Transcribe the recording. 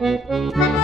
Música